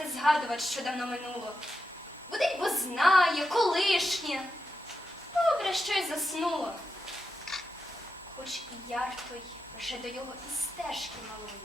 Будете згадувати, що давно минуло. Будить, бо знає, колишнє. Добре, що й заснуло. Хоч і яр той вже до його і стежки малої.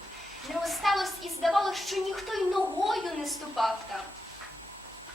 Не осталось і здавалось, що ніхто й ногою не ступав там.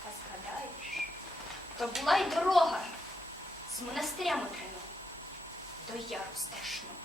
А згадаєш, то була й дорога з монастиря Мотриного до яру стежного.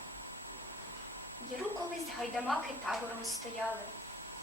В Яру колись гайдамаки табором стояли,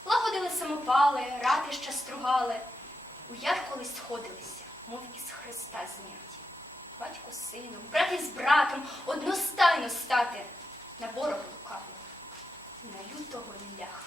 лагодили самопали, ратища стругали. У яр колись сходилися, мов із Христа зняті. Батько з сином, брат із братом одностайно стати на ворога лукавого, на лютого лях.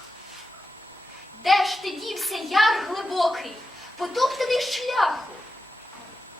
Де ж ти дівся, яр глибокий, потоптаний шляху?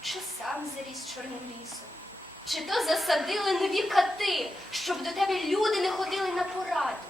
Чи сам заріс чорним лісом? Чи то засадили нові кати, щоб до тебе люди не ходили на пораду?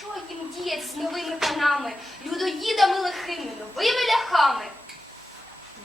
Що їм діять з новими панами, людоїдами лихими, новими ляхами?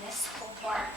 Не сховати.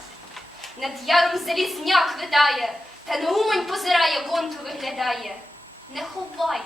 Над яром залізняк видає, та на умань позирає, гонту виглядає. Не ховайте,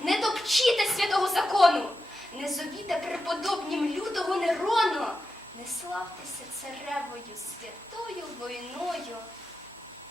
не топчіте святого закону, не зовіте преподобнім лютого Нерона, не славтеся царевою святою войною,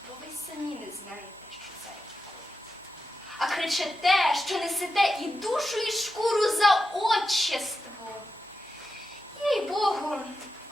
бо ви самі не знаєте, що це. А кричете, що несете і душу, і шкуру за отчество. Їй Богу,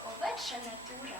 овеча натура,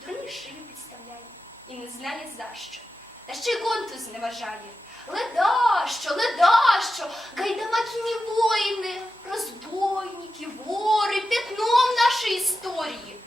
дурні шию підставляє і не знає за що. Та ще й гонту зневажає. Ледащо, ледащо, гайдамакіні воїни, розбойники, вори, пятном нашої історії.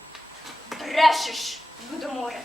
Брешеш, Людоморе,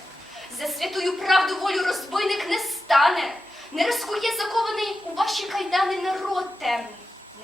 за святую правду волю розбойник не стане, не розкує закований у ваші кайдани народ темний,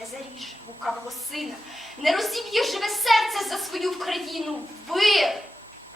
не заріже лукавого сина, не розіб'є живе серце за свою Вкраїну. Ви,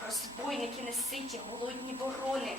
розбойники неситі, голодні ворони,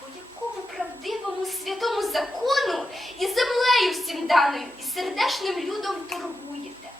по якому правдивому святому закону і землею всім даною, і сердешним людом торгуєте.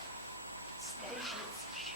Стережіться ж,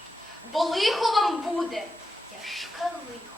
бо лихо вам буде, тяжке лихо.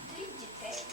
Дуріть дітей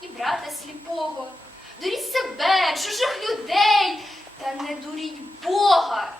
і брата сліпого, дуріть себе, чужих людей, та не дуріть Бога,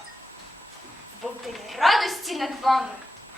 бо в день радості над вами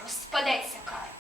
розпадеться кара.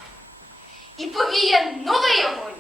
І повіє новий огонь